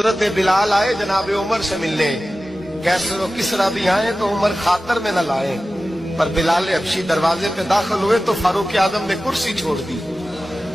حضرت بلال آئے جناب عمر سے ملنے۔ کیسے وہ کس طرح بھی آئے تو عمر خاطر میں نہ لائے پر بلال ابشی دروازے پہ داخل ہوئے تو فاروق اعظم نے کرسی چھوڑ دی۔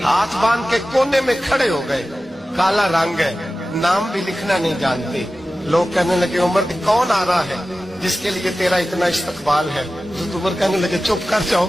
ہاتھ باندھ کے کونے میں کھڑے ہو گئے۔ کالا رنگ ہے، نام بھی لکھنا نہیں جانتے۔ لوگ کہنے لگے، عمر کون آ رہا ہے؟ جس کے لیے تیرا اتنا استقبال ہے۔ حضرت عمر کہنے لگے، چپ کر جاؤ،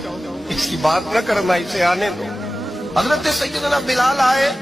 اس کی بات نہ کرنا، اسے آنے دو۔ حضرت سیدنا بلال آئے۔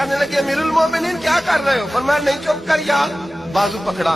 کہنے لگے، امیر المومنین کیا کر رہے ہو؟ فرمایا نہیں چپ کر یار بازو پکڑا،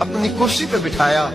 اپنی کرسی پہ بٹھایا۔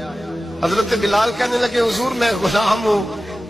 حضرت بلال کہنے لگے، حضور میں غلام ہوں،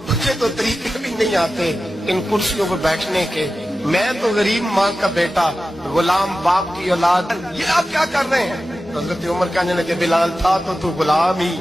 مجھے تو طریقے بھی نہیں آتے ان کرسیوں پہ بیٹھنے کے۔ میں تو غریب ماں کا بیٹا، غلام باپ کی اولاد۔ یہ آپ کیا کر رہے ہیں؟ حضرت عمر کہنے لگے، بلال تھا تو تو غلام ہی،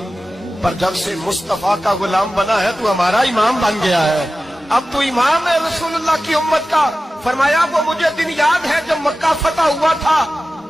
پر جب سے مصطفیٰ کا غلام بنا ہے تو ہمارا امام بن گیا ہے۔ اب تو امام ہے رسول اللہ کی امت کا فرمایا وہ مجھے دن یاد ہے جب مکہ فتح ہوا تھا۔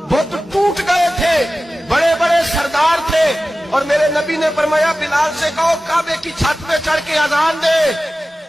بت ٹوٹ گئے تھے، بڑے بڑے سردار تھے۔ اور میرے نبی نے فرمایا، بلال سے کہو، کعبے کی چھت پہ چڑھ کے اذان دے۔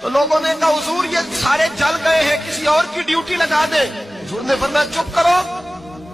تو لوگوں نے کہا، حضور، یہ سارے جل گئے ہیں، کسی اور کی ڈیوٹی لگا دے۔ حضور نے فرمایا، چپ کرو۔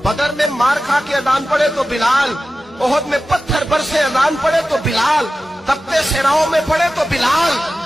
بدر میں مار کھا کے اذان پڑے تو بلال عہد میں پتھر برسے اذان پڑے تو بلال، تپتے سیراؤں میں پڑے تو بلال۔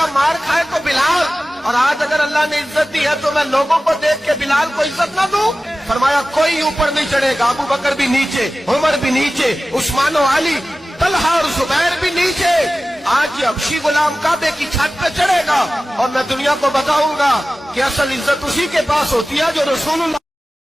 ہر جگہ مار کھائے تو بلال؟ اور آج اگر اللہ نے عزت دی ہے تو میں لوگوں کو دیکھ کے بلال کو عزت نہ دوں؟ فرمایا، کوئی اوپر نہیں چڑھے گا، ابو بکر بھی نیچے، عمر بھی نیچے، عثمان و علی، طلحہ اور زبیر بھی نیچے۔ آج یہ ابشی غلام کعبے کی چھت پہ چڑھے گا۔ اور میں دنیا کو بتاؤں گا کہ اصل عزت اسی کے پاس ہوتی ہے جو رسول اللہ